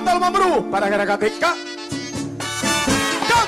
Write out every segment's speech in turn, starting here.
Suéltalo, mambrú. Para Garacateca.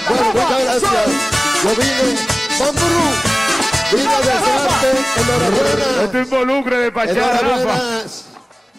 Bueno, muchas gracias. Yo vine, Mambrú, vine a desearte enhorabuena. No te involucres de Pachá.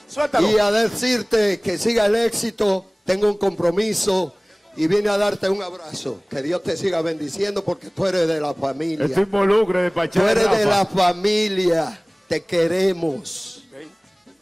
Suéltalo. Y a decirte que siga el éxito, tengo un compromiso y vine a darte un abrazo. Que Dios te siga bendiciendo porque tú eres de la familia. involucres de Pachá, Tú eres de la familia. Te queremos.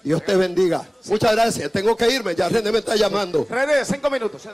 Dios te bendiga. Muchas gracias. Tengo que irme. Ya René me está llamando. René, cinco minutos.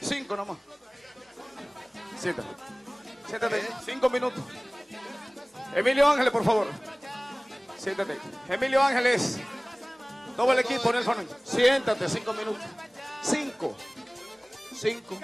Cinco nomás. Siéntate. Siéntate. Cinco minutos. Emilio Ángeles, por favor. Siéntate. Emilio Ángeles. Todo el equipo, Nelson. Siéntate, cinco minutos. Cinco. Cinco.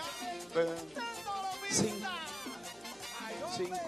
Cinco. Cinco.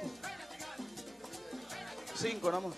Cinco, nada más.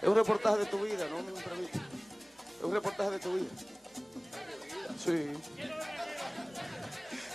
Es un reportaje de tu vida, no una entrevista. Es un reportaje de tu vida. Sí.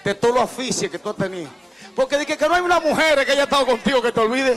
De todo lo aficio que tú has tenido. Porque dije que no hay una mujer que haya estado contigo que te olvide.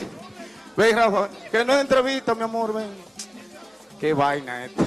Ven, Rafa, que no es entrevista, mi amor, ven. Qué vaina esta.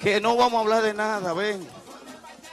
Que no vamos a hablar de nada, ven.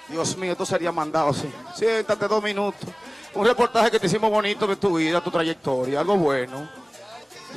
Dios mío, esto sería mandado, sí. Siéntate dos minutos. Un reportaje que te hicimos bonito de tu vida, tu trayectoria, algo bueno.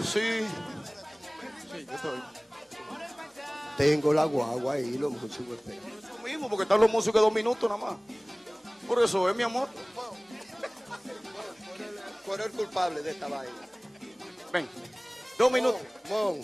Sí. Sí, yo estoy. Tengo la guagua ahí, los músicos esperan. Tú mismo, porque están los músicos dos minutos nada más. Por eso es mi amor. Tú eres el culpable de esta vaina. Ven, dos minutos. Mon,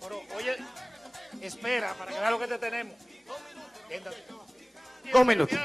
Pero, oye, espera para que vea lo que te tenemos. Dos minutos.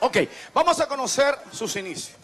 Ok, vamos a conocer sus inicios,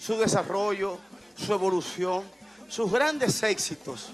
su desarrollo, su evolución, sus grandes éxitos.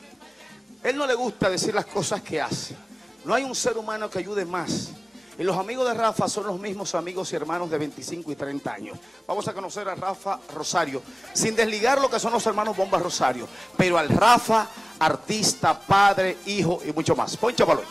Él no le gusta decir las cosas que hace. No hay un ser humano que ayude más. Y los amigos de Rafa son los mismos amigos y hermanos de 25 y 30 años. Vamos a conocer a Rafa Rosario, sin desligar lo que son los hermanos Bomba Rosario, pero al Rafa, artista, padre, hijo y mucho más. Poncha balón.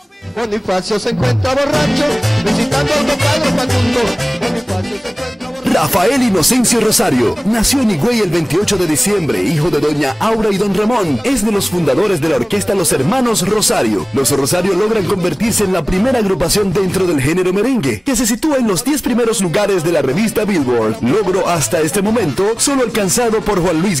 Bonifacio se encuentra borracho, visitando al compadre Facundo. Bonifacio se encuentra. Rafael Inocencio Rosario nació en Higüey el 28 de diciembre, hijo de doña Aura y don Ramón. Es de los fundadores de la orquesta Los Hermanos Rosario. Los Rosario logran convertirse en la primera agrupación dentro del género merengue, que se sitúa en los 10 primeros lugares de la revista Billboard. Logro hasta este momento solo alcanzado por Juan Luis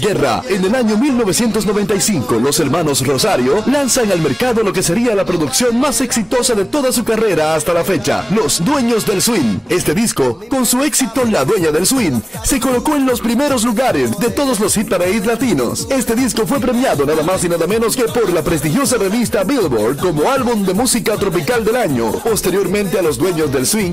Guerra. En el año 1995, los hermanos Rosario lanzan al mercado lo que sería la producción más exitosa de toda su carrera hasta la fecha, Los Dueños del Swing. Este disco, con su éxito La Dueña del Swing, se colocó en los primeros lugares de todos los hit latinos. Este disco fue premiado nada más y nada menos que por la prestigiosa revista Billboard como álbum de música tropical del año. Posteriormente a Los Dueños del Swing,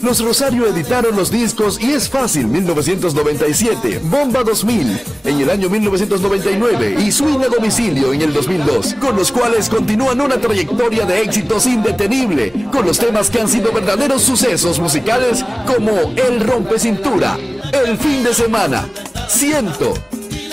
los Rosario editaron los discos Y es Fácil 1997, Bomba 2000 en el año 1999 y Swing a Domicilio en el 2002, con los cuales continúan una trayectoria de éxitos indetenible, con los temas que han sido verdaderos sucesos musicales como El Rompe Cintura, El Fin de Semana, Siento,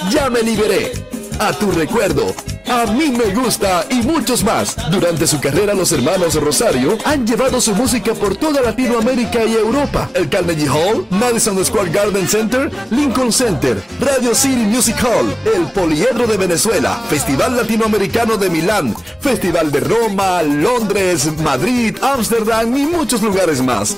Ya me liberé, A tu recuerdo, a mí me gusta y muchos más. Durante su carrera los hermanos Rosario han llevado su música por toda Latinoamérica y Europa. El Carnegie Hall, Madison Square Garden Center, Lincoln Center, Radio City Music Hall, el Poliedro de Venezuela, Festival Latinoamericano de Milán, Festival de Roma, Londres, Madrid, Ámsterdam y muchos lugares más.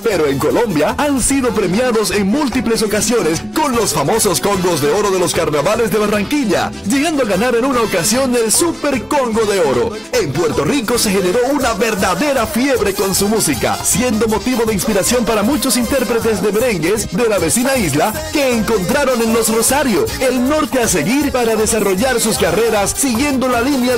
Pero en Colombia han sido premiados en múltiples ocasiones con los famosos Congos de Oro de los Carnavales de Barranquilla, llegando a ganar en una ocasión el Super Congo de Oro. En Puerto Rico se generó una verdadera fiebre con su música, siendo motivo de inspiración para muchos intérpretes de merengues de la vecina isla que encontraron en Los Rosario el norte a seguir para desarrollar sus carreras siguiendo la línea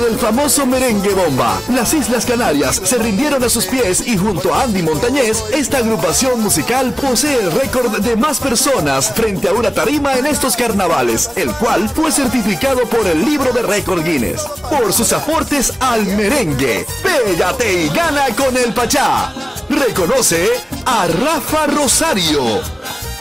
del famoso merengue bomba. Las Islas Canarias se rindieron a sus pies y junto a Andy Montañez, esta agrupación musical posee el récord de más personas frente a una tarima en estos carnavales, el cual fue certificado por el libro de récord Guinness por sus aportes al merengue. Pégate y gana con el Pachá. Reconoce a Rafa Rosario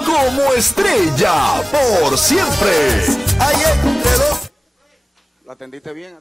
como estrella por siempre. ¿La atendiste bien?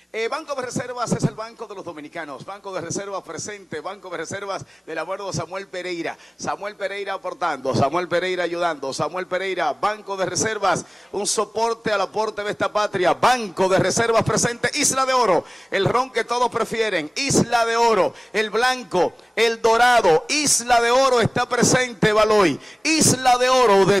Eh, Banco de Reservas es el banco de los dominicanos. Banco de Reservas presente. Banco de Reservas del abuelo Samuel Pereira. Samuel Pereira aportando. Samuel Pereira ayudando. Samuel Pereira, Banco de Reservas. Un soporte al aporte de esta patria. Banco de Reservas presente. Isla de Oro. El ron que todos prefieren. Isla de Oro. El blanco. El dorado. Isla de Oro está presente, Baloy. Isla de Oro. De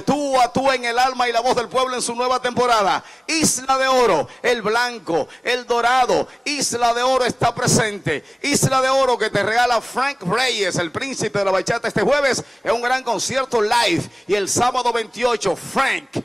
tú a tú en el alma y la voz del pueblo en su nueva temporada. Isla de Oro. El blanco. El dorado. Isla de Oro está presente. Isla de Oro que te regala Frank Reyes, el príncipe de la bachata este jueves. Es un gran concierto live. Y el sábado 28, Frank,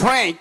Frank.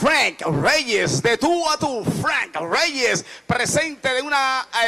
Frank Reyes, de tú a tú, Frank Reyes, presente de un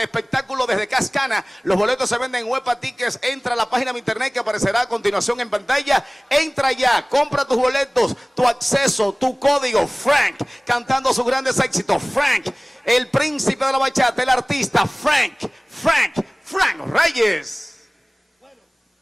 espectáculo desde Cascana. Los boletos se venden en Huepa Tickets. Entra a la página de internet que aparecerá a continuación en pantalla. Entra ya, compra tus boletos, tu acceso, tu código. Frank, cantando sus grandes éxitos. Frank, el príncipe de la bachata, el artista. Frank, Frank, Frank Reyes.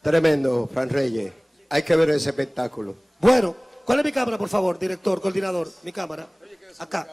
Tremendo, Frank Reyes. Hay que ver ese espectáculo. Bueno, ¿cuál es mi cámara, por favor, director, coordinador? Mi cámara. Acá.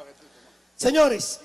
Señores,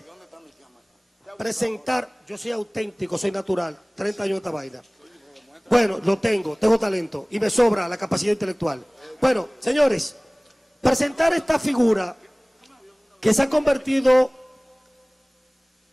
presentar, yo soy auténtico, soy natural, 30 años de esta vaina. Bueno, lo tengo, tengo talento y me sobra la capacidad intelectual. Bueno, señores, presentar esta figura que se ha convertido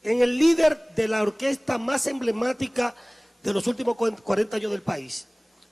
en el líder de la orquesta más emblemática de los últimos 40 años del país.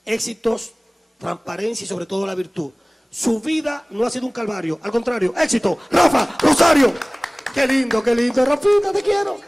Éxitos, transparencia y sobre todo la virtud. Su vida no ha sido un calvario, al contrario, éxito. Rafa, Rosario. Qué lindo, qué lindo. Rafita, te quiero.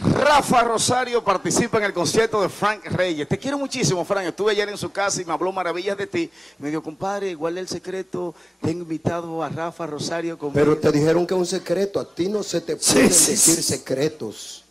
Rafa Rosario participa en el concierto de Frank Reyes. Te quiero muchísimo, Frank. Estuve ayer en su casa y me habló maravillas de ti. Me dijo, compadre, igual el secreto. Tengo invitado a Rafa Rosario conmigo. Pero te dijeron que es un secreto. A ti no se te pueden sí, decir sí. secretos.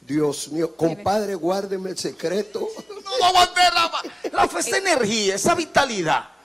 Dios mío, compadre, guárdeme el secreto. No, no aguanté, Rafa. Rafa, esa energía, esa vitalidad.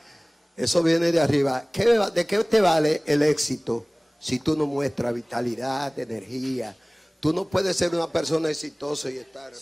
Eso viene de arriba. ¿Qué- ¿De qué te vale el éxito si tú no muestras vitalidad, energía? Tú no puedes ser una persona exitosa y estar...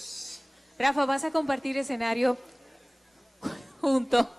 Rafa, vas a compartir escenario junto,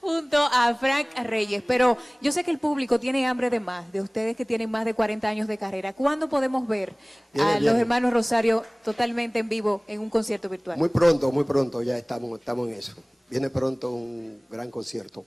junto a Frank Reyes, pero yo sé que el público tiene hambre de más, de ustedes que tienen más de 40 años de carrera. ¿Cuándo podemos ver Viene, a los hermanos Rosario totalmente en vivo en un concierto virtual? Muy pronto, muy pronto, ya estamos, estamos en eso. Viene pronto un gran concierto.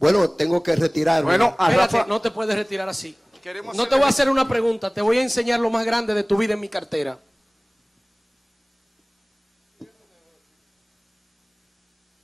Bueno, tengo que retirarme. Bueno, a Espérate, Rafa. no te puedes retirar así. Queremos No te voy a hacer una pregunta, te voy a enseñar lo más grande de tu vida en mi cartera.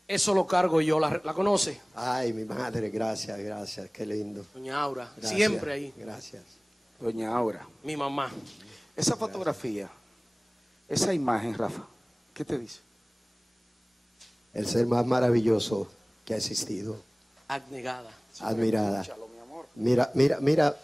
Eso lo cargo yo, ¿la, la conoce? Ay, mi madre, gracias, gracias, qué lindo. Doña Aura, Gracias, siempre ahí. Gracias. Doña Aura, Mi mamá. esa fotografía, esa imagen, Rafa, ¿qué te dice? El ser más maravilloso que ha existido. Abnegada. Admirada. Mira, mira, mira.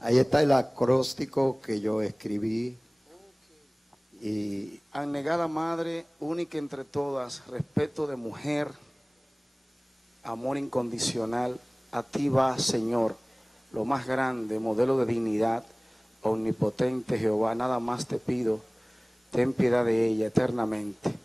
Ahí está el acróstico que yo escribí. Y Anegada madre, única entre todas, respeto de mujer, amor incondicional, a ti va, Señor, lo más grande, modelo de dignidad, omnipotente Jehová, nada más te pido, ten piedad de ella eternamente.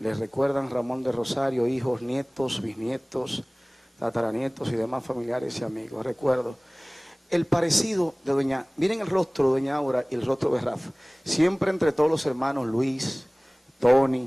Les recuerdan Ramón de Rosario, hijos, nietos, bisnietos, tataranietos y demás familiares y amigos. Recuerdo el parecido de doña, miren el rostro de doña Aura y el rostro de Rafa. Siempre entre todos los hermanos, Luis, Tony,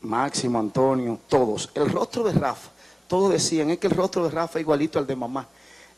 Máximo, Antonio, todos. El rostro de Rafa, todos decían, es que el rostro de Rafa es igualito al de mamá.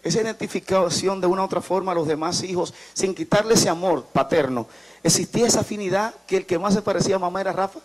Esa identificación de una u otra forma a los demás hijos, sin quitarle ese amor paterno. ¿Existía esa afinidad que el que más se parecía a mamá era Rafa?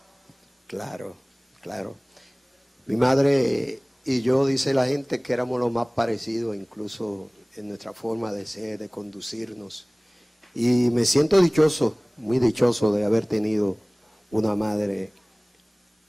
claro, claro. Mi madre y yo, dice la gente, que éramos los más parecidos, incluso en nuestra forma de ser, de conducirnos. Y me siento dichoso, muy dichoso de haber tenido una madre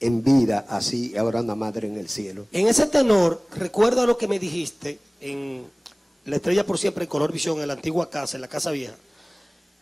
en vida así, y ahora una madre en el cielo. En ese tenor, recuerda lo que me dijiste en La Estrella por Siempre en Color Visión, en la antigua casa, en la casa vieja,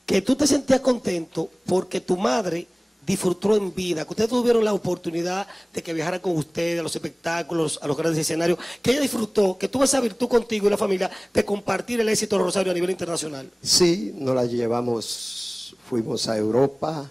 que tú te sentías contento porque tu madre disfrutó en vida, que ustedes tuvieron la oportunidad de que viajara con ustedes a los espectáculos, a los grandes escenarios, que ella disfrutó, que tuvo esa virtud contigo y la familia de compartir el éxito Rosario a nivel internacional. Sí, nos la llevamos, fuimos a Europa,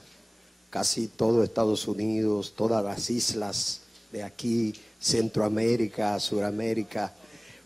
casi todo Estados Unidos, todas las islas de aquí, Centroamérica, Suramérica,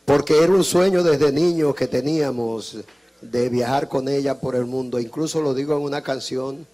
porque era un sueño desde niños que teníamos de viajar con ella por el mundo. Incluso lo digo en una canción,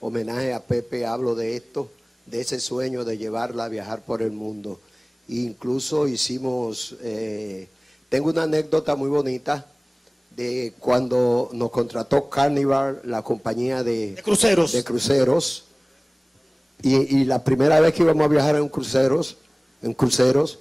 homenaje a Pepe, hablo de esto, de ese sueño de llevarla a viajar por el mundo. Incluso hicimos, eh, tengo una anécdota muy bonita de cuando nos contrató Carnival, la compañía de, De cruceros. de cruceros. Y, y la primera vez que íbamos a viajar en cruceros, en cruceros,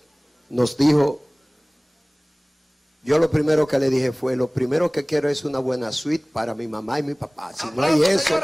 nos dijo, yo lo primero que le dije fue, lo primero que quiero es una buena suite para mi mamá y mi papá. Si no hay eso,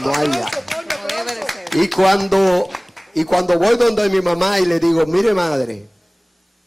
no hay de ser. Y cuando, y cuando voy donde mi mamá y le digo, mire madre,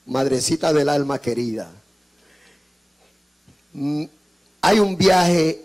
madrecita del alma querida, mm, hay un viaje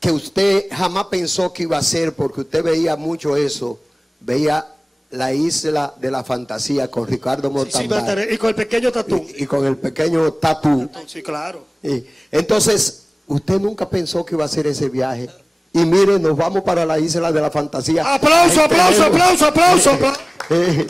que usted jamás pensó que iba a hacer porque usted veía mucho eso, veía la isla de la fantasía con Ricardo Sí, Montalbán y con el pequeño tatú. y, y con el pequeño tatú. Sí, claro. Y entonces, usted nunca pensó que iba a hacer ese viaje. Y mire, nos vamos para la isla de la fantasía. Aplauso, aplauso, aplauso, aplauso, aplauso. Eh,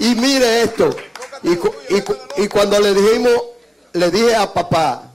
y mire esto. Y, y y cuando le dijimos, le dije a papá,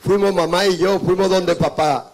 fuimos mamá y yo, fuimos donde papá.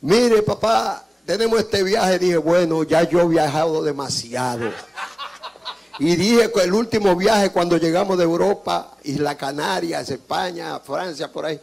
Mire, papá, tenemos este viaje. Dije, bueno, ya yo he viajado demasiado. Y dije que el último viaje cuando llegamos de Europa, Isla Canarias, España, Francia, por ahí,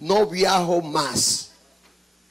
no viajo más.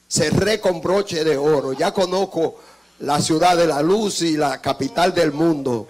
Cerré con broche de oro. Ya conozco la ciudad de la luz y la capital del mundo.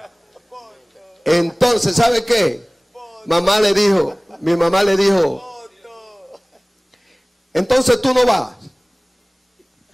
Entonces, ¿sabe qué? Mamá le dijo, mi mamá le dijo, entonces tú no vas.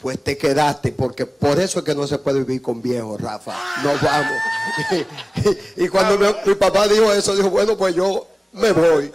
Pues te quedaste, porque por eso es que no se puede vivir con viejos, Rafa. Nos vamos. y cuando mi, mi papá dijo eso, dijo, bueno, pues yo me voy.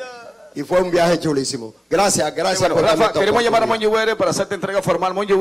Y fue un viaje chulísimo. Gracias, gracias Bueno, por Rafa, queremos llamar a. Monji para hacerte entrega formal. Monji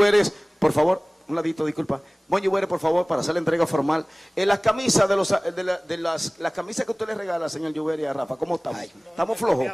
por favor, un ladito, disculpa. Monji por favor, para hacer la entrega formal. En las camisas de los de, la- de las, las camisas que usted le regala, señor Lluvere y a Rafa, ¿cómo estamos? ¿Estamos flojos?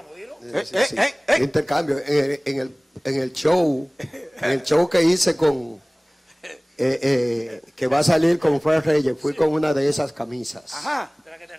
Eh, eh, eh. Intercambio. En, en el, en el show, en el show que hice con, eh, eh, que va a salir con Fred Reyes, fui con una de esas camisas. Ajá.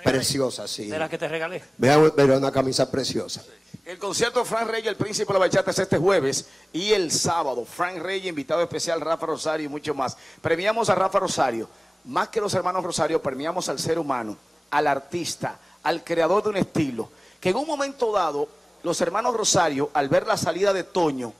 Preciosa, sí. De la que te regalé. Vean, vean una camisa preciosa. El concierto de Frank Reyes, el príncipe de la bachata, es este jueves y el sábado. Frank Reyes, invitado especial, Rafa Rosario y mucho más. Premiamos a Rafa Rosario. Más que los hermanos Rosario, premiamos al ser humano, al artista, al creador de un estilo. Que en un momento dado, los hermanos Rosario, al ver la salida de Toño,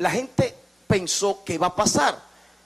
la gente pensó que iba a pasar.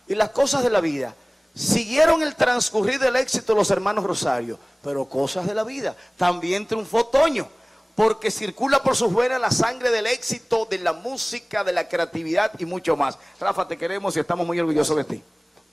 Y las cosas de la vida siguieron el transcurrir del éxito los hermanos Rosario, pero cosas de la vida. También triunfó Toño, porque circula por sus venas la sangre del éxito, de la música, de la creatividad y mucho más. Rafa, te queremos y estamos muy orgullosos de ti.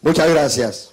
Muchas gracias.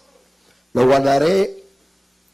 Lo guardaré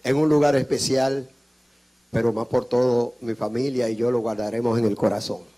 en un lugar especial, pero más por todo mi familia y yo lo guardaremos en el corazón.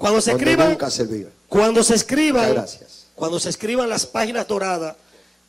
Cuando se escriban, nunca se olvida. cuando se escriban, gracias. cuando se escriban las páginas doradas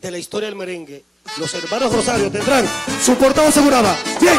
de la historia del merengue, los hermanos Rosario tendrán su portada asegurada. Bien.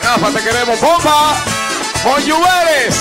Rafa, te queremos. ¡Bomba! ¡Monjuveres!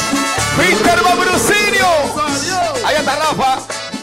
¡Víctor Babrucinio! Ahí está Rafa.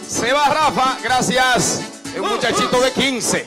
Se va Rafa. Gracias. Es un muchachito de 15.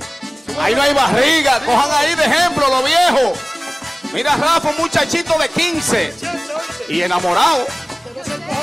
Ahí no hay barriga. Cojan ahí de ejemplo lo viejo. Mira Rafa, un muchachito de 15. Y enamorado.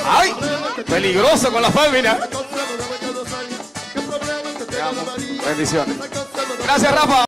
¡Ay! Peligroso con la fémina. Bendiciones. Gracias, Rafa.